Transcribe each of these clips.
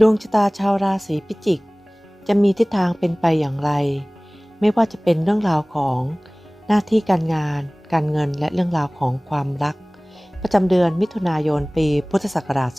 ดวงชะตาชาวราศีพิจิก จะมีทิศทางเป็นไปอย่างไร ไม่ว่าจะเป็นเรื่องราวของหน้าที่การงาน การเงินและเรื่องราวของความรัก ประจำเดือนมิถุนายนปีพุทธศักราช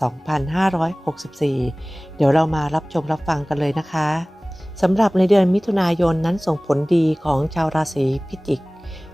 2564 เดี๋ยวเรามารับชมรับฟังกันเลยนะคะสำหรับในเดือนมิถุนายนนั้นส่งผลดีของชาวราศีพิจิก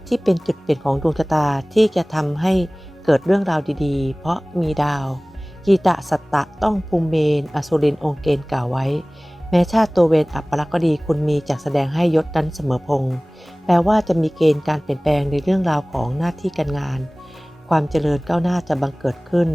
ที่เป็นจุดเปลี่ยนของดวงชะตาที่จะทำให้เกิดเรื่องราวดีๆ เพราะมีดาว กีตะสัตตะต้องภูมิเมนอสุรินองค์เกณฑ์กล่าวไว้ แม้ชาติตัวเวรอัปลักษณ์ก็ดีคุณมีจากแสดงให้ยศนั้นเสมอพง แปลว่าจะมีเกณฑ์การเปลี่ยนแปลงในเรื่องราวของหน้าที่การงาน ความเจริญก้าวหน้าจะบังเกิดขึ้น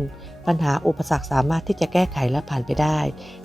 ปัญหาอุปสรรคสามารถที่จะแก้ไขและผ่านไปได้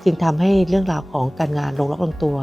จึงทำให้เรื่องราวของการงานลงล็อกลงตัว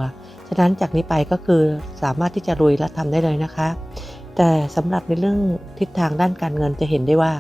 ฉะนั้นจากนี้ไปก็คือสามารถที่จะลุยและทำได้เลยนะคะ แต่สำหรับในเรื่องทิศทางด้านการเงินจะเห็นได้ว่า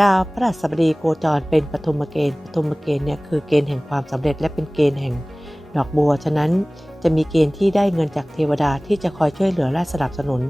ดาวพระราชบดีโคจรเป็นปฐมเกณฑ์ปฐมเกณฑ์เนี่ยคือเกณฑ์แห่งความสำเร็จและเป็นเกณฑ์แห่งดอกบัว ฉะนั้นจะมีเกณฑ์ที่ได้เงินจากเทวดาที่จะคอยช่วยเหลือและสนับสนุน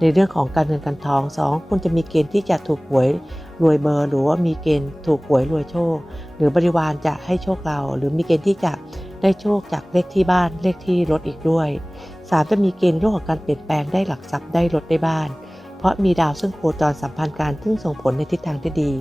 ในเรื่องของการเงินการทองสองคุณจะมีเกณฑ์ที่จะถูกหวยรวยเบอร์ หรือว่ามีเกณฑ์ถูกหวยรวยโชค หรือบริวารจะให้โชคเรา หรือมีเกณฑ์ที่จะได้โชคจากเลขที่บ้านเลขที่รถอีกด้วย สามจะมีเกณฑ์เรื่องของการเปลี่ยนแปลงได้หลักทรัพย์ได้รถได้บ้าน เพราะมีดาวซึ่งโคจรสัมพันธ์การซึ่งส่งผลในทิศทางที่ดี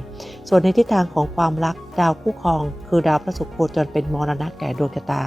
ส่วนในทิศทางของความรักดาวคู่ครอง คือดาวพระศุกร์โคจรเป็นมรณะแก่ดวงชะตา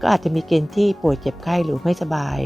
ก็อาจจะมีเกณฑ์ที่ป่วยเจ็บไข้หรือไม่สบาย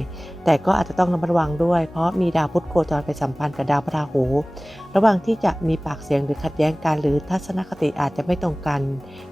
แต่ก็อาจจะต้องระมัดระวังด้วย เพราะมีดาวพุธโคจรไปสัมพันธ์กับดาวพระราหู ระหว่างที่จะมีปากเสียงหรือขัดแย้งกันหรือทัศนคติอาจจะไม่ตรงกัน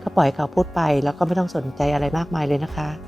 ก็ปล่อยเขาพูดไป แล้วก็ไม่ต้องสนใจอะไรมากมายเลยนะคะ